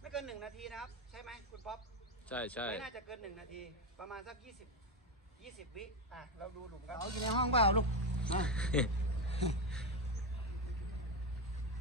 ไม่เกินหนึ่งนาทีนะครับ ใช่ไหมคุณป๊อปใช่ใช่ไม่น่าจะเกินหนึ่งนาที ประมาณสักยี่สิบยี่สิบวิอะเราดูหลุมกันเอาอยู่ในห้องเปล่าลูก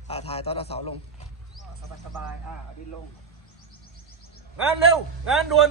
อ่าถ่ายตอนเอสาลงสบายสบายอ่าดินลง งานเร็ว งานด่วน